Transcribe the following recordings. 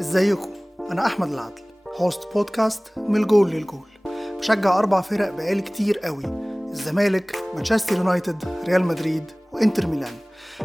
ازيكم؟ أنا أحمد العدل host بودكاست من الجول للجول. بشجع أربع فرق بقالي كتير قوي الزمالك مانشستر يونايتد ريال مدريد وإنتر ميلان.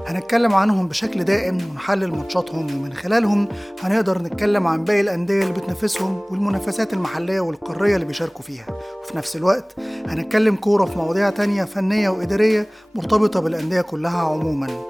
هنتكلم عنهم بشكل دائم ونحلل ماتشاتهم ومن خلالهم هنقدر نتكلم عن باقي الأندية اللي بتنافسهم والمنافسات المحلية والقارية اللي بيشاركوا فيها. وفي نفس الوقت هنتكلم كورة في مواضيع تانية فنية وإدارية مرتبطة بالأندية كلها عموما.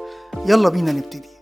يلا بينا نبتدي.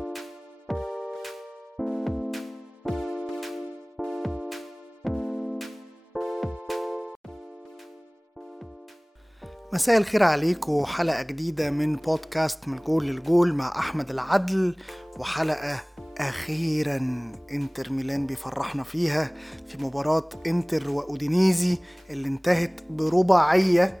مساء الخير عليكم حلقة جديدة من بودكاست من الجول للجول مع أحمد العدل وحلقة أخيرا إنتر ميلان بيفرحنا فيها في مباراة إنتر وأودينيزي اللي انتهت برباعية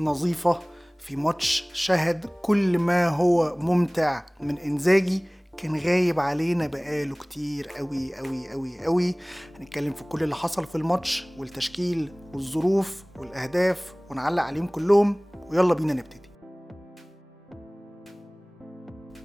نظيفة في ماتش شهد كل ما هو ممتع من إنزاجي كان غايب علينا بقاله كتير قوي قوي قوي قوي. هنتكلم في كل اللي حصل في الماتش والتشكيل والظروف والأهداف ونعلق عليهم كلهم ويلا بينا نبتدي.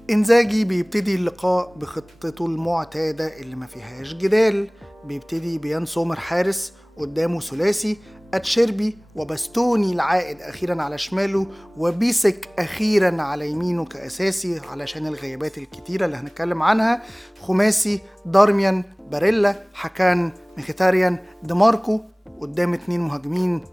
إنزاجي بيبتدي اللقاء بخطته المعتادة اللي ما فيهاش جدال. بيبتدي بيان سومر حارس قدامه ثلاثي أتشيربي وبستوني العائد أخيرا على شماله وبيسيك أخيرا على يمينه كأساسي علشان الغيابات الكتيرة اللي هنتكلم عنها. خماسي دارميان باريلا حكان ميخيتاريان دماركو. قدام اتنين مهاجمين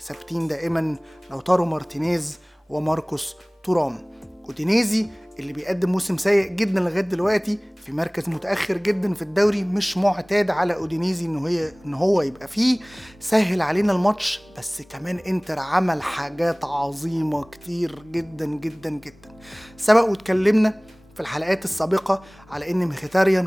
ثابتين دائما لوتارو مارتينيز وماركوس تورام. اودينيزي اللي بيقدم موسم سيء جدا لغاية دلوقتي في مركز متأخر جدا في الدوري مش معتاد على أودينيزي إن هي إن هو يبقى فيه. سهل علينا الماتش بس كمان إنتر عمل حاجات عظيمة كتير جدا جدا جدا. سبق واتكلمنا في الحلقات السابقة على إن ميخيتاريان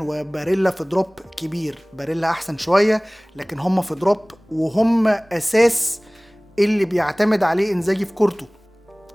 وباريلا في drop كبير. باريلا أحسن شوية لكن هم في drop وهم أساس اللي بيعتمد عليه إنزاجي في كورته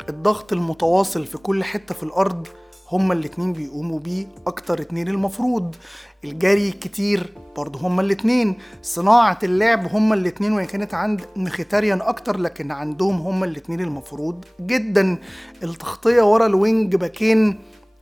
الضغط المتواصل في كل حتة في الأرض هما الاتنين بيقوموا بيه أكتر اتنين المفروض. الجري كتير برضه هما الاتنين. صناعة اللعب هما الاتنين وهي كانت عند مخيتاريان أكتر لكن عندهم هما الاتنين المفروض جدا. التغطية ورا الوينج باكين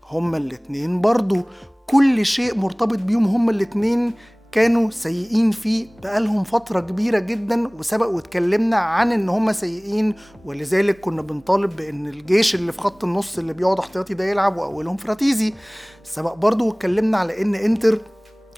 هما الاتنين برضه. كل شيء مرتبط بيهم هما الاتنين. كانوا سيئين فيه بقالهم فترة كبيرة جدا وسبق واتكلمنا عن إن هم سيئين. ولذلك كنا بنطالب بإن الجيش اللي في خط النص اللي بيقعد احتياطي ده يلعب وأولهم فراتيزي. سبق برضو واتكلمنا على إن إنتر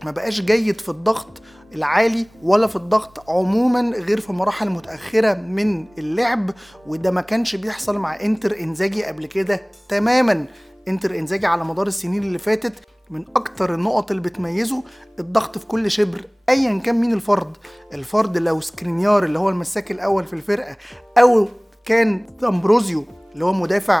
ما بقاش جيد في الضغط العالي ولا في الضغط عموما غير في مراحل متأخرة من اللعب. وده ما كانش بيحصل مع إنتر إنزاجي قبل كده تماما. إنتر إنزاجي على مدار السنين اللي فاتت من أكتر النقط اللي بتميزه الضغط في كل شبر ايا كان مين الفرد؟ الفرد لو سكرينيار اللي هو المساك الأول في الفرقة أو كان أمبروزيو اللي هو مدافع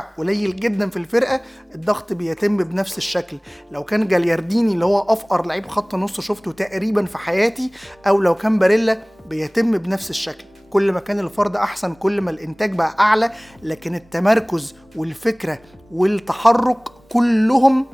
قليل جدا في الفرقة الضغط بيتم بنفس الشكل. لو كان جاليارديني اللي هو أفقر لعيب خط نص شفته تقريبا في حياتي أو لو كان باريلا بيتم بنفس الشكل. كل ما كان الفرد أحسن كل ما الإنتاج بقى أعلى لكن التمركز والفكرة والتحرك كلهم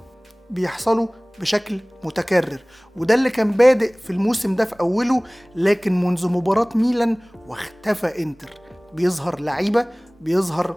بيحصلوا بشكل متكرر. وده اللي كان بادئ في الموسم ده في أوله لكن منذ مباراة ميلان واختفى إنتر. بيظهر لعيبة بيظهر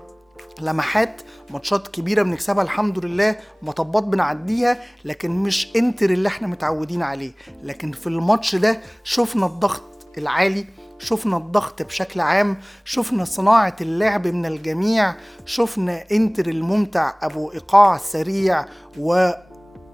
لمحات ماتشات كبيرة بنكسبها الحمد لله مطبات بنعديها لكن مش إنتر اللي إحنا متعودين عليه. لكن في الماتش ده شفنا الضغط العالي شفنا الضغط بشكل عام شفنا صناعة اللعب من الجميع شفنا إنتر الممتع أبو إيقاع سريع و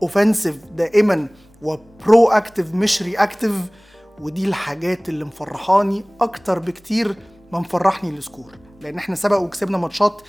offensive دائما و proactive مش reactive ودي الحاجات اللي مفرحاني أكتر بكتير ما مفرحني ال score. لأن إحنا سبق وكسبنا ماتشات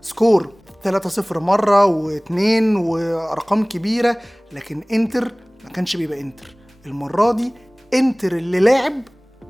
score 3-0 مرة و2 وأرقام كبيرة لكن إنتر ما كانش بيبقى إنتر. المرة دي إنتر اللي لاعب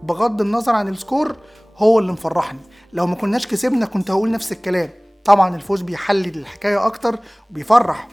بغض النظر عن ال score هو اللي مفرحني. لو ما كناش كسبنا كنت هقول نفس الكلام. طبعا الفوز بيحلل الحكاية أكتر وبيفرح.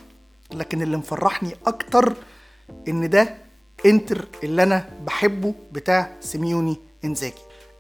لكن اللي مفرحني أكتر إن ده إنتر اللي أنا بحبه بتاع سيميوني إنزاجي.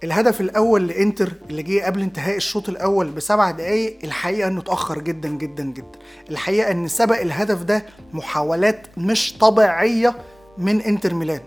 الهدف الأول لإنتر اللي جه قبل انتهاء الشوط الأول بسبع دقايق الحقيقة إنه اتأخر جدا جدا جدا. الحقيقة إن سبق الهدف ده محاولات مش طبيعية من إنتر ميلان.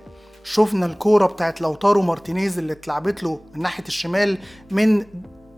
شفنا الكورة بتاعت لوتارو مارتينيز اللي اتلعبت له من ناحية الشمال من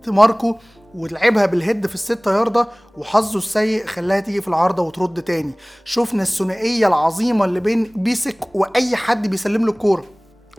ماركو ولعبها بال head في الستة ياردة وحظه السيء خلاها تيجي في العارضة وترد تاني. شفنا الثنائية العظيمة اللي بين بيسك وأي حد بيسلم له الكورة.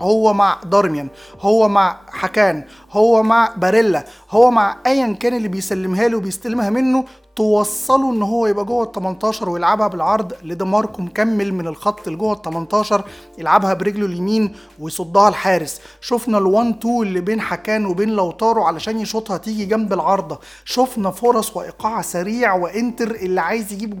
هو مع دارميان هو مع حكان هو مع باريلا هو مع ايا كان اللي بيسلمها له وبيستلمها منه توصله إن هو يبقى جوه ال 18 ويلعبها بالعرض لدماركو مكمل من الخط لجوه ال 18 يلعبها برجله اليمين ويصدها الحارس. شفنا ال1 2 اللي بين حكان وبين لوتارو علشان يشوطها تيجي جنب العارضة. شفنا فرص وإيقاع سريع وإنتر اللي عايز يجيب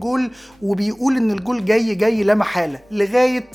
جول وبيقول إن الجول جاي جاي لا محالة. لغاية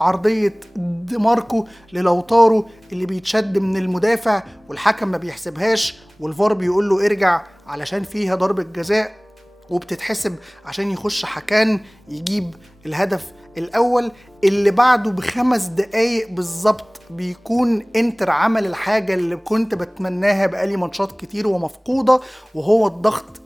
عرضية دي ماركو للوتارو اللي بيتشد من المدافع والحكم ما بيحسبهاش والفار بيقول له ارجع علشان فيها ضربة جزاء وبتتحسب عشان يخش حكان يجيب الهدف الأول اللي بعده بخمس دقايق بالظبط بيكون انتر عمل الحاجة اللي كنت بتمناها بقالي ماتشات كتير ومفقودة وهو الضغط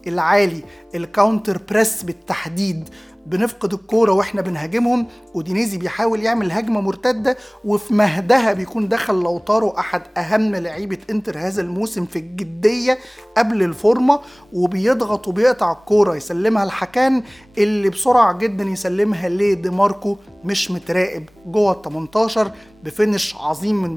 العالي ال counter press بالتحديد. بنفقد الكورة وإحنا بنهاجمهم وأودينيزي بيحاول يعمل هجمة مرتدة وفي مهدها بيكون دخل لوتارو أحد أهم لعيبة إنتر هذا الموسم في الجدية قبل الفورمة وبيضغط وبيقطع الكورة يسلمها لحكان اللي بسرعة جدا يسلمها لدي ماركو مش متراقب جوه ال 18 ب finish عظيم من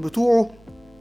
بتوعه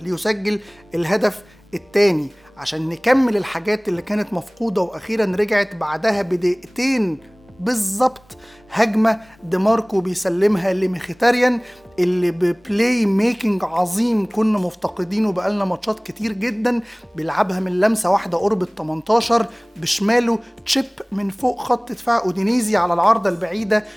ليسجل الهدف الثاني عشان نكمل الحاجات اللي كانت مفقودة وأخيرا رجعت بعدها بدقيقتين بالظبط هجمة ديماركو بيسلمها لميخيتاريان اللي ب play making عظيم كنا مفتقدينه بقالنا ماتشات كتير جدا بيلعبها من لمسة واحدة قرب ال 18 بشماله chip من فوق خط دفاع أودينيزي على العارضة البعيدة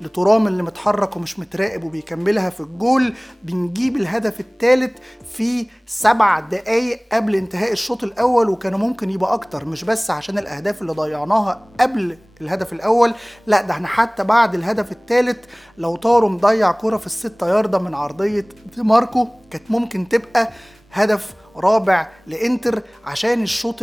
لترام اللي متحرك ومش متراقب وبيكملها في الجول. بنجيب الهدف الثالث في سبع دقايق قبل انتهاء الشوط الأول وكانوا ممكن يبقى أكتر مش بس عشان الأهداف اللي ضيعناها قبل الهدف الأول لا ده إحنا حتى بعد الهدف الثالث لو طارو مضيع كرة في الستة ياردة من عرضية دي ماركو كانت ممكن تبقى هدف رابع لإنتر عشان الشوط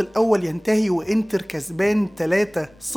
الأول ينتهي وإنتر كسبان 3-0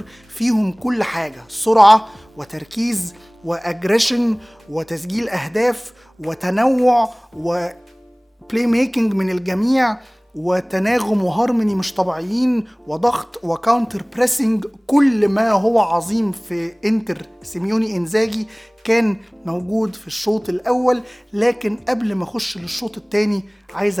فيهم كل حاجة سرعة وتركيز و aggression وتسجيل أهداف وتنوع و play making من الجميع. وتناغم وهارموني مش طبيعيين وضغط و counter pressing كل ما هو عظيم في انتر سيموني إنزاجي كان موجود في الشوط الأول لكن قبل ما أخش للشوط الثاني عايز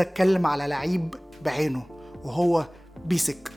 أتكلم على لعيب بعينه وهو بيسك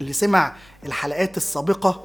اللي سمع الحلقات السابقة.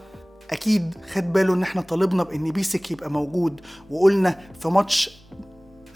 أكيد خد باله إن إحنا طالبنا بإن بيسك يبقى موجود وقلنا في ماتش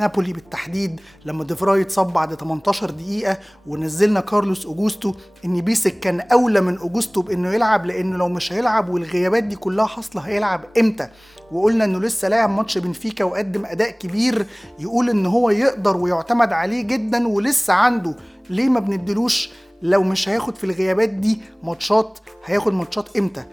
نابولي بالتحديد لما ديفراي اتصاب بعد 18 دقيقة ونزلنا كارلوس أوجوستو إن بيسك كان أولى من أوجوستو بإنه يلعب لأنه لو مش هيلعب والغيابات دي كلها حاصلة هيلعب إمتى؟ وقلنا إنه لسه لاعب ماتش بنفيكا وقدم أداء كبير يقول إن هو يقدر ويعتمد عليه جدا ولسه عنده. ليه ما بندلوش؟ لو مش هياخد في الغيابات دي ماتشات هياخد ماتشات إمتى؟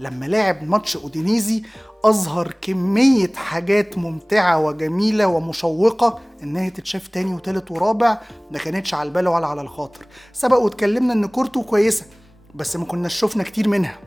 لما لعب ماتش أودينيزي أظهر كمية حاجات ممتعة وجميلة ومشوقة إنها تتشاف تاني وتالت ورابع ما كانتش على البال ولا على الخاطر. سبق واتكلمنا إن كورته كويسة بس ما كناش شفنا كتير منها.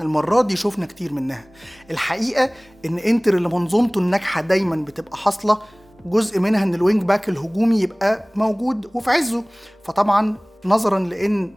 المرة دي شفنا كتير منها. الحقيقة إن إنتر اللي منظومته الناجحة دايما بتبقى حاصلة جزء منها إن ال wing back الهجومي يبقى موجود وفي عزه. فطبعا نظرا لإن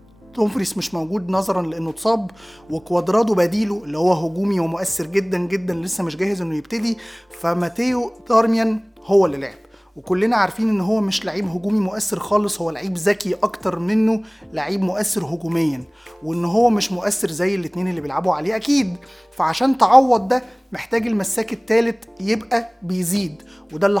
دومفريس مش موجود نظرا لأنه اتصاب وكوادرادو بديله اللي هو هجومي ومؤثر جدا جدا لسه مش جاهز إنه يبتدي فماتيو دارميان هو اللي لعب. وكلنا عارفين إن هو مش لعيب هجومي مؤثر خالص هو لعيب ذكي أكتر منه لعيب مؤثر هجوميا. وإن هو مش مؤثر زي الاتنين اللي بيلعبوا عليه أكيد. فعشان تعوض ده محتاج المساك التالت يبقى بيزيد. وده اللي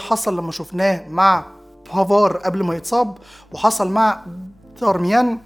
حصل لما شفناه مع بافار قبل ما يتصاب وحصل مع دارميان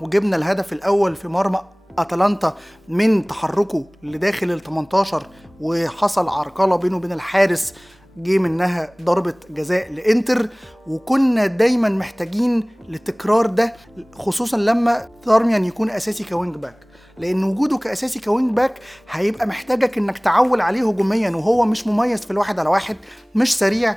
وجبنا الهدف الأول في مرمى أتلانتا من تحركه لداخل ال 18 وحصل عرقلة بينه وبين الحارس جه منها ضربة جزاء لإنتر. وكنا دايما محتاجين لتكرار ده خصوصا لما دارميان يكون أساسي ك wing back. لأن وجوده كأساسي ك wing back هيبقى محتاجك إنك تعول عليه هجوميا وهو مش مميز في الواحد على واحد مش سريع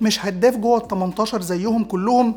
مش هداف جوه ال 18 زيهم كلهم.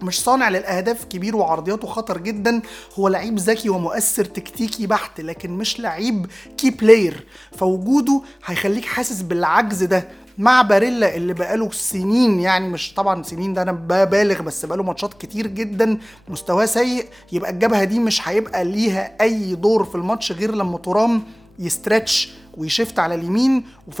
مش صانع للأهداف كبير وعرضياته خطر جدا هو لعيب ذكي ومؤثر تكتيكي بحت لكن مش لعيب key player فوجوده هيخليك حاسس بالعجز ده. مع باريلا اللي بقاله سنين يعني مش طبعا سنين ده أنا ببالغ بس بقاله ماتشات كتير جدا مستواه سيء يبقى الجبهة دي مش هيبقى ليها أي دور في الماتش غير لما ترام ي stretch وي shift على اليمين وفي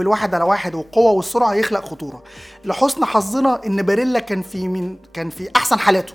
الواحد على واحد والقوة والسرعة يخلق خطورة. لحسن حظنا إن باريلا كان في من كان في أحسن حالاته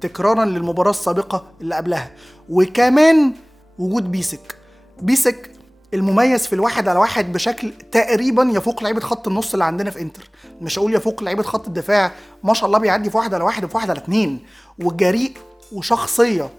تكرارا للمباراة السابقة اللي قبلها. وكمان وجود بيسك. بيسك المميز في الواحد على واحد بشكل تقريبا يفوق لعيبة خط النص اللي عندنا في إنتر. مش هقول يفوق لعيبة خط الدفاع ما شاء الله بيعدي في واحد على واحد وفي واحد على اتنين. وجريء وشخصية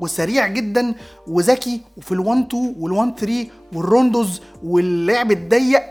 وسريع جدا وذكي وفي ال1 2 وال1 3 وال rondos واللعب الضيق.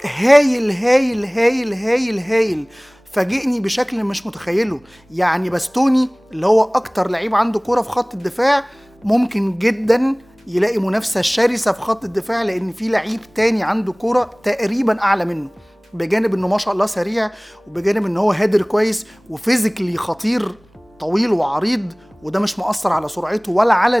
هايل هايل هايل هايل هايل. فاجئني بشكل مش متخيله. يعني باستوني اللي هو أكتر لعيب عنده كورة في خط الدفاع ممكن جدا يلاقي منافسة شرسة في خط الدفاع لأن في لعيب تاني عنده كورة تقريبا أعلى منه. بجانب إنه ما شاء الله سريع وبجانب إن هو هادر كويس و physically خطير طويل وعريض وده مش مؤثر على سرعته ولا على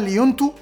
ليونته.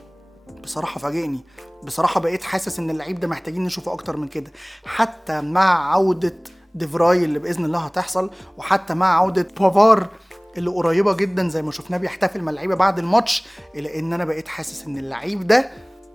بصراحة فاجئني. بصراحة بقيت حاسس إن اللعيب ده محتاجين نشوفه أكتر من كده. حتى مع عودة ديفراي اللي بإذن الله هتحصل وحتى مع عودة بافار اللي قريبة جدا زي ما شفناه بيحتفل مع اللعيبة بعد الماتش الا إن أنا بقيت حاسس إن اللعيب ده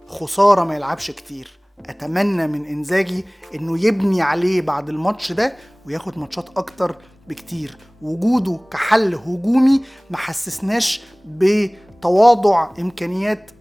خسارة ما يلعبش كتير. أتمنى من إنزاجي إنه يبني عليه بعد الماتش ده وياخد ماتشات أكتر بكتير. وجوده كحل هجومي ما حسسناش بتواضع إمكانيات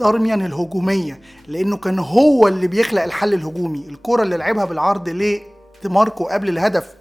دارميان الهجومية لأنه كان هو اللي بيخلق الحل الهجومي. الكرة اللي لعبها بالعرض لماركو قبل الهدف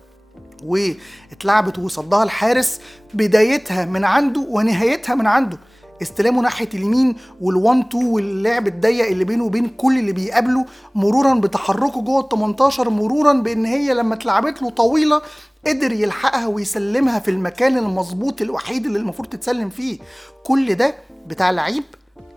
واتلعبت وصدها الحارس بدايتها من عنده ونهايتها من عنده. استلامه ناحية اليمين وال1 2 واللعب الضيق اللي بينه وبين كل اللي بيقابله مرورا بتحركه جوه ال 18 مرورا بإن هي لما اتلعبت له طويلة قدر يلحقها ويسلمها في المكان المظبوط الوحيد اللي المفروض تتسلم فيه. كل ده بتاع لعيب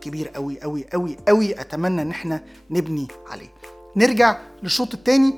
كبير قوي قوي قوي قوي أتمنى إن إحنا نبني عليه. نرجع للشوط الثاني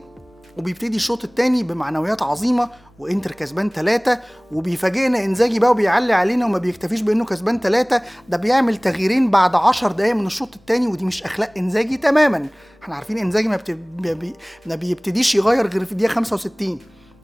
وبيبتدي الشوط الثاني بمعنويات عظيمة وإنتر كسبان ثلاثة وبيفاجئنا إنزاجي بقى وبيعلي علينا وما بيكتفيش بإنه كسبان ثلاثة ده بيعمل تغييرين بعد 10 دقايق من الشوط الثاني ودي مش أخلاق إنزاجي تماما. إحنا عارفين إنزاجي ما, بي... ما بيبتديش يغير غير في الدقيقة 65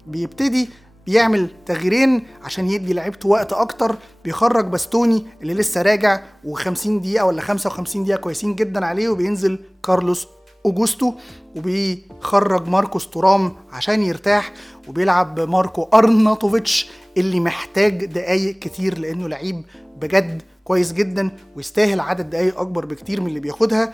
بيبتدي بيعمل تغييرين عشان يدي لعيبته وقت أكتر بيخرج باستوني اللي لسه راجع و50 دقيقة ولا 55 دقيقة كويسين جدا عليه وبينزل كارلوس أوجوستو وبيخرج ماركوس تورام عشان يرتاح وبيلعب ماركو أرناتوفيتش اللي محتاج دقايق كتير لأنه لعيب بجد كويس جدا ويستاهل عدد دقايق أكبر بكتير من اللي بياخدها.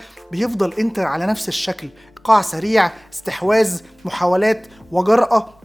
بيفضل إنتر على نفس الشكل إيقاع سريع استحواذ محاولات وجرأة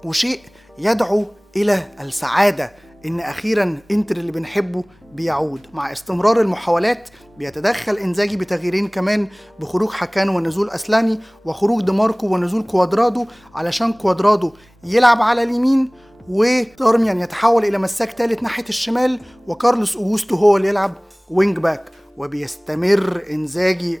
وشيء يدعو إلى السعادة إن أخيرا إنتر اللي بنحبه بيعود. مع استمرار المحاولات بيتدخل إنزاجي بتغييرين كمان بخروج حكان ونزول أسلاني وخروج ديماركو ونزول كوادرادو علشان كوادرادو يلعب على اليمين ودارميان يتحول إلى مساك ثالث ناحية الشمال وكارلوس أوغوستو هو اللي يلعب wing back وبيستمر إنزاجي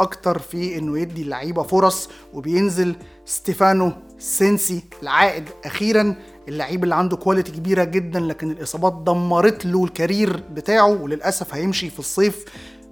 أكتر في إنه يدي اللعيبة فرص وبينزل ستيفانو سينسي العائد أخيرا اللعيب اللي عنده quality كبيرة جدا لكن الإصابات دمرت له ال career بتاعه وللأسف هيمشي في الصيف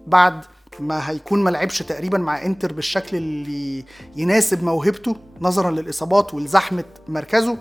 بعد ما هيكون ما لعبش تقريبا مع إنتر بالشكل اللي يناسب موهبته نظرا للإصابات ولزحمه مركزه.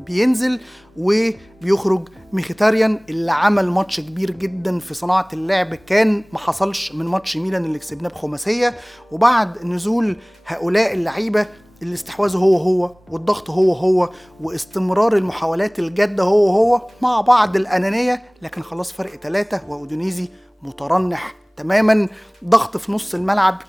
بينزل وبيخرج ميخيتاريان اللي عمل ماتش كبير جدا في صناعة اللعب. كان ما حصلش من ماتش ميلان اللي كسبناه بخماسية. وبعد نزول هؤلاء اللعيبة الاستحواذ هو هو والضغط هو هو واستمرار المحاولات الجادة هو هو مع بعض الأنانية. لكن خلاص فرق ثلاثة واودينيزي مترنح تماما. ضغط في نص الملعب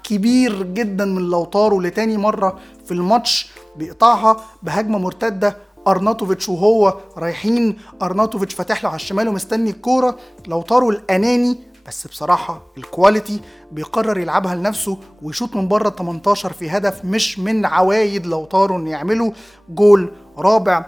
كبير جدا من لوتارو لتاني مرة في الماتش بيقطعها بهجمة مرتدة أرناتوفيتش وهو رايحين. أرناتوفيتش فاتح له على الشمال ومستني الكورة. لوتارو الأناني بس بصراحة ال quality بيقرر يلعبها لنفسه ويشوط من بره 18 في هدف مش من عوايد لوتارو انه يعمله جول رابع.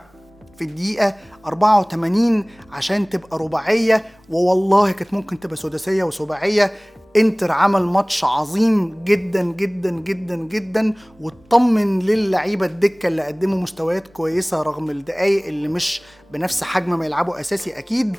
في الدقيقة 84 عشان تبقى رباعية ووالله كانت ممكن تبقى سداسية وسباعية. إنتر عمل ماتش عظيم جدا جدا جدا جدا واطمن للعيبة الدكة اللي قدموا مستويات كويسة رغم الدقايق اللي مش بنفس حجم ما يلعبوا أساسي أكيد.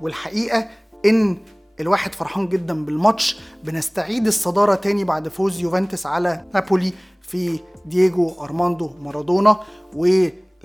والحقيقة إن الواحد فرحان جدا بالماتش. بنستعيد الصدارة تاني بعد فوز يوفنتوس على نابولي في دييجو أرماندو مارادونا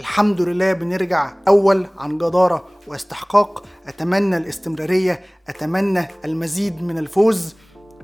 والحمد لله بنرجع أول عن جدارة واستحقاق. أتمنى الاستمرارية أتمنى المزيد من الفوز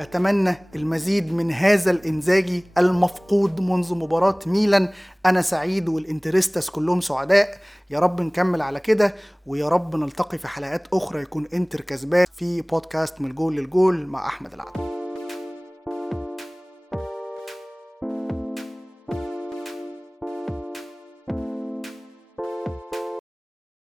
أتمنى المزيد من هذا الانزاجي المفقود منذ مباراة ميلان. أنا سعيد والإنترستس كلهم سعداء. يا رب نكمل على كده ويا رب نلتقي في حلقات أخرى يكون إنتر كسبان في بودكاست من الجول للجول مع أحمد العدل.